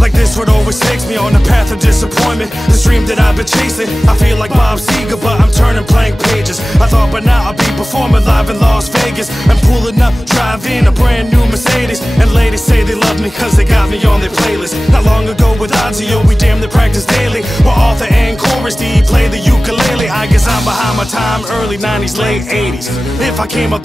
like this road always takes me on the path of disappointment. This dream that I've been chasing, I feel like Bob Seger, but I'm turning blank pages. I thought by now I'd be performing live in Las Vegas. I'm pulling up, driving a brand new Mercedes. And ladies say they love me cause they got me on their playlist. Not long ago with Ozzy, oh, we damn near practice daily. While Arthur and Chorus, D play the ukulele. I guess I'm behind my time, early 90s, late 80s. If I came up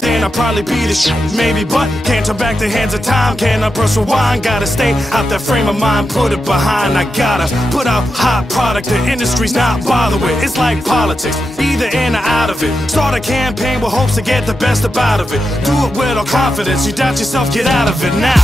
then, I'd probably be the maybe. But can't turn back the hands of time, can't I press rewind? Gotta stay out that frame of mind, put it behind. I gotta put out hot product, the industry's not bothered with. It's like politics, either in or out of it. Start a campaign with hopes to get the best about of it. Do it with all confidence, you doubt yourself, get out of it now.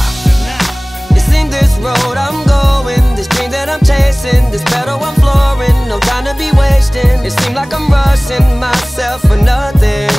It seems this road I'm going, this dream that I'm chasing, this battle I'm flooring, no time to be wasting. It seems like I'm rushing myself for nothing.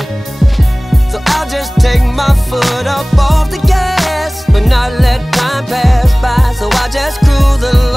So I'll just take my foot up off the gas, but not let time pass by. So I just cruise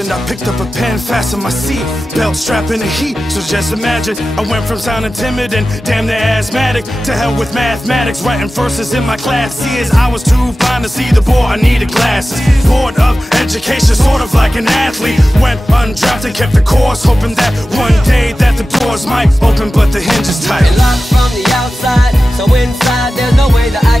I picked up a pen, fastened my seat, belt strap in the heat. So just imagine, I went from sounding timid and damn near asthmatic to hell with mathematics. Writing verses in my class, see, as I was too fine to see the board, I needed glasses. Board of education, sort of like an athlete. Went undrafted, kept the course, hoping that one day that the doors might open, but the hinges tight. Locked from the outside, so inside there's no way that I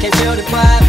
can feel the pride.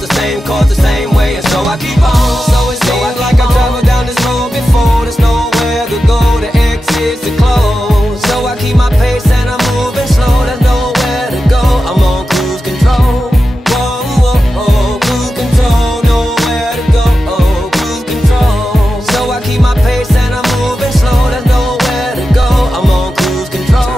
the same, cause the same way, and so I keep on.